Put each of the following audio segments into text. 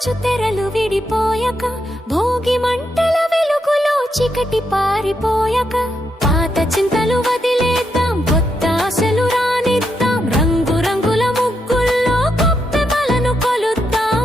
కంచు తెరలు విడిపోయక భోగి మంటల వెలుగులో చికటి పారిపోయక పాత చింతలు వదిలేద్దాం కొత్త ఆశలు రానిద్దాం రంగు రంగుల ముగ్గుల్లో కొత్త బలను కొలుద్దాం.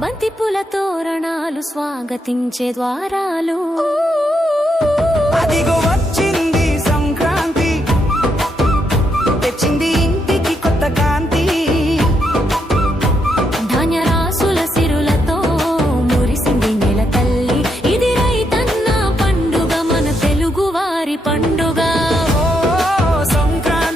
బంతిపుల తోరణాలు స్వాగతించే ద్వారాలు. అదిగో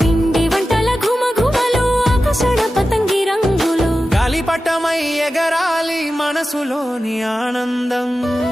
పిండి వంటల ఘుమఘుమలు ఆకర్షణ పతంగి రంగులు. గాలిపటమై ఎగరాలి మనసులోని ఆనందం.